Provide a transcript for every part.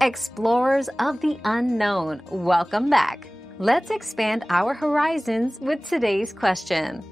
Explorers of the unknown, welcome back. Let's expand our horizons with today's question.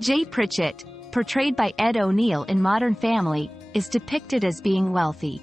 Jay Pritchett, portrayed by Ed O'Neill in Modern Family, is depicted as being wealthy.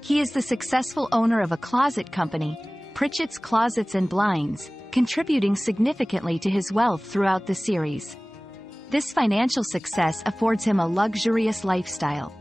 He is the successful owner of a closet company, Pritchett's Closets and Blinds, contributing significantly to his wealth throughout the series. This financial success affords him a luxurious lifestyle.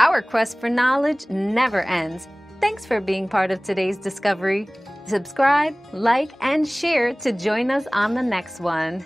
Our quest for knowledge never ends. Thanks for being part of today's discovery. Subscribe, like, and share to join us on the next one.